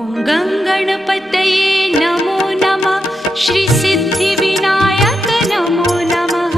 गङ्गणपतये नमो नमः श्रीसिद्धिविनायक नमो नमः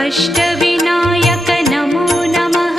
अष्टविनायक नमो नमः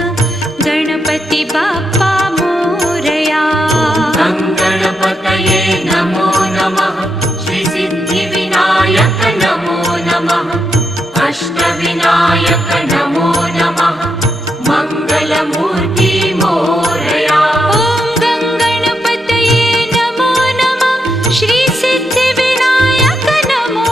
गणपति बाप्पा मोरया। गङ्गणपतये नमो नमः श्रीसिद्धिविनायक नमो नमः अष्टविनायक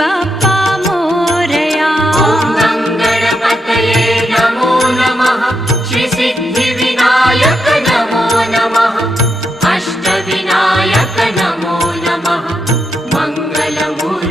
पपा मोरया। मङ्गलपतये नमो नमः। श्रीसिद्धिविनायक नमो नमः। अष्टविनायक नमो नमः। मङ्गलमो